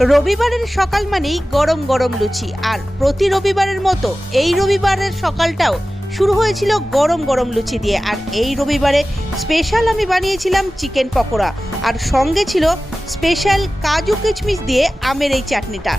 রবিবারের সকাল মানেই গরম গরম লুচি। আর প্রতি রবিবারের মতো এই রবিবারের সকালটাও শুরু হয়েছিল গরম গরম লুচি দিয়ে। আর এই রবিবারে স্পেশাল আমি বানিয়েছিলাম চিকেন পকোড়া। আর সঙ্গে ছিল স্পেশাল কাজু কিচমিচ দিয়ে আমের এই চাটনিটা।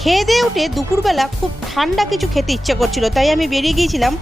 খেয়ে দিয়ে উঠে দুপুরবেলা খুব ঠান্ডা কিছু খেতে ইচ্ছা করছিল, তাই আমি বেরিয়ে গিয়েছিলাম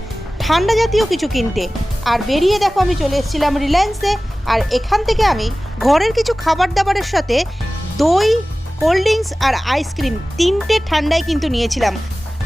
ঠান্ডা জাতীয় কিছু কিনতে। আর বেরিয়ে দেখো আমি চলে এসেছিলাম রিলায়েন্সে, আর এখান থেকে আমি ঘরের কিছু খাবার দাবারের সাথে দই, কোল্ড ড্রিঙ্কস আর আইসক্রিম তিনটে ঠান্ডায় কিন্তু নিয়েছিলাম।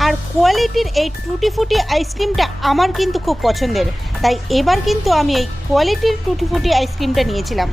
আর কোয়ালিটির এই টুটি ফুটি আইসক্রিমটা আমার কিন্তু খুব পছন্দের। তাই এবার কিন্তু আমি এই কোয়ালিটির টুটি ফুটি আইসক্রিমটা নিয়েছিলাম।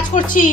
কাজ করছি।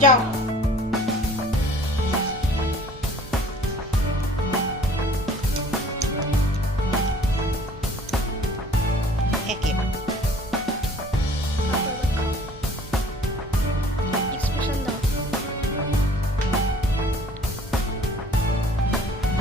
যাও।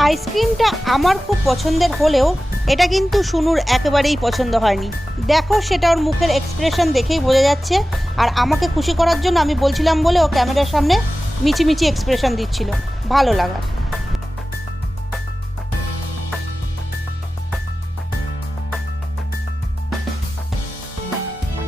আইসক্রিমটা আমার খুব পছন্দের হলেও এটা কিন্তু সুনুর একেবারেই পছন্দ হয়নি। দেখো সেটা ওর মুখের এক্সপ্রেশন দেখেই বোঝা যাচ্ছে। আর আমাকে খুশি করার জন্য আমি বলছিলাম বলে ও ক্যামেরার সামনে মিচিমিচি এক্সপ্রেশন দিচ্ছিল। ভালো লাগার।